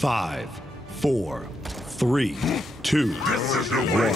Five, four, three, two, one.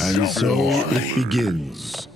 And so it begins.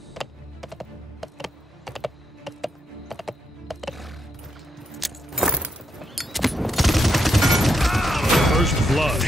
First blood.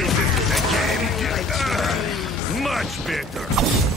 Much better.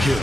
Killing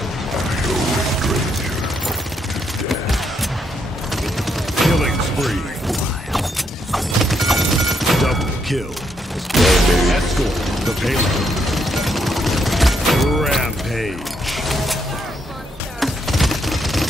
spree. Double kill. Escort the payload. Rampage.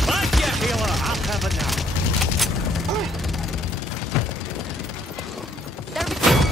Back ya, healer. I'll have it now.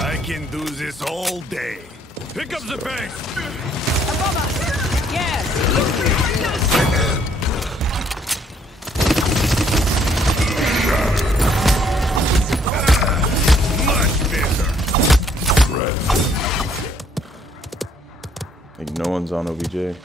I can do this all day. Pick up the pace. Above us! Yes! No one's on OBJ. Get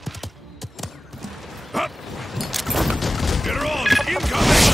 her on. Incoming.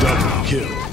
Double kill.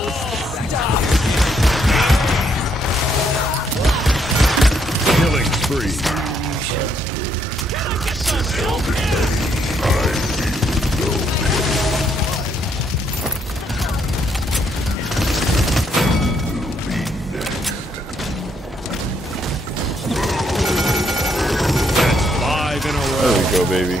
Go, baby.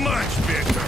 Much better.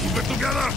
Keep it together.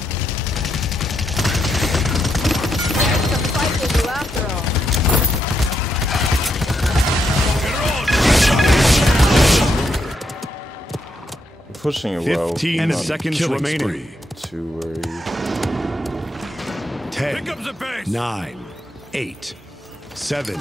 The fight will do after all. Get her on. We're pushing it well. 15 not seconds killing remaining. spree. Too worried. Pick Ten, up the pace. nine, eight, seven,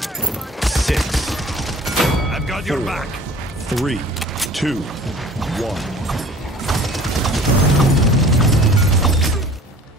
six, I've got your back. three, two, one.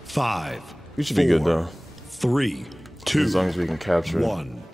Five. We should be good though, Three, two, as long as we can capture it. one. Up.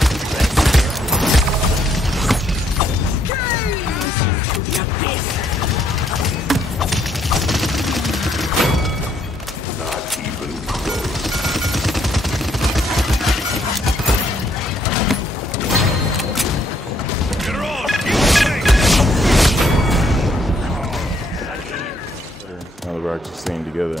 we're actually staying together.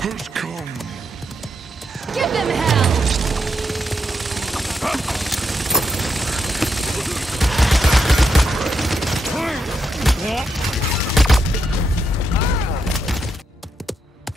Has come. Give them hell!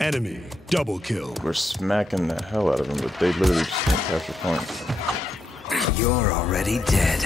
Enemy double kill. We're smacking the hell out of them, but they literally just can't capture points. You're already dead.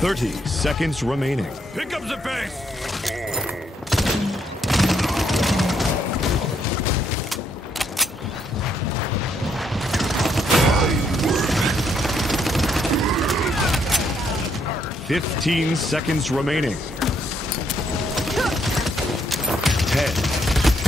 30 seconds remaining. Pick up the pace. Fifteen seconds remaining. Ten,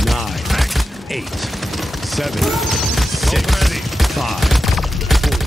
nine, eight, seven, six, five, four.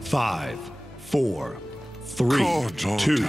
Five, four, three, two,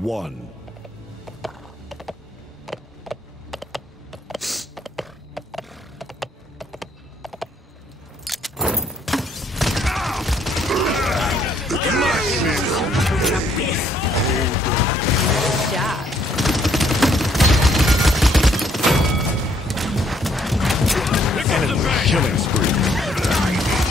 one.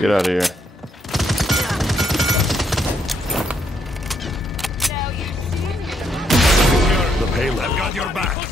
Get out of here. Now you see me. The payload. got your back.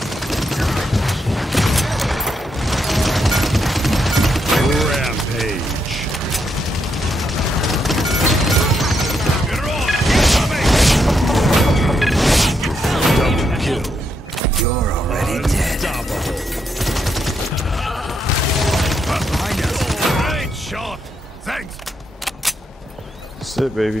Sit, baby.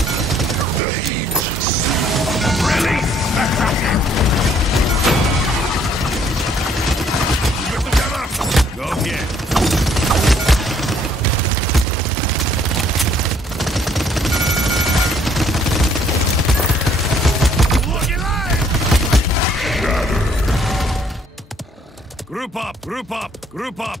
Group up, group up.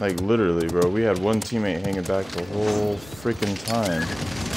Like literally, bro. We had one teammate hanging back the whole freaking time.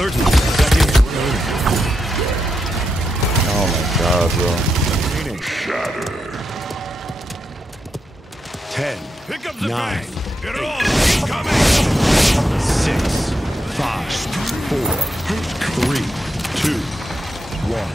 30 seconds remaining. Oh my god, bro. remaining. Ten, Pick up the Nine. pace. You're on. Coming. six, five, four, three, two, one.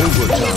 Overtime.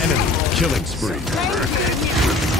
Enemy killing spree.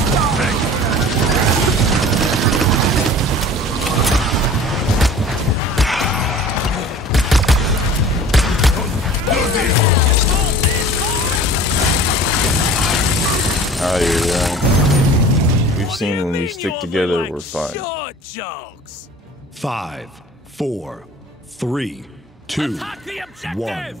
Seen when we stick together, we're fine. Short jokes. Five, four, three, two, Attack the objective! one.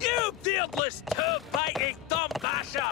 You beardless turd-biting dumb basher!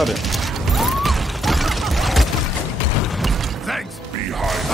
Got it. Thanks, behind.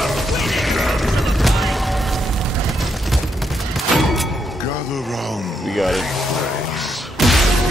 Gather round. We got it.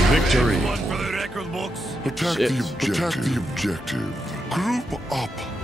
Victory. One for the record books. Attack Shit. the objective. Attack the objective. Group up.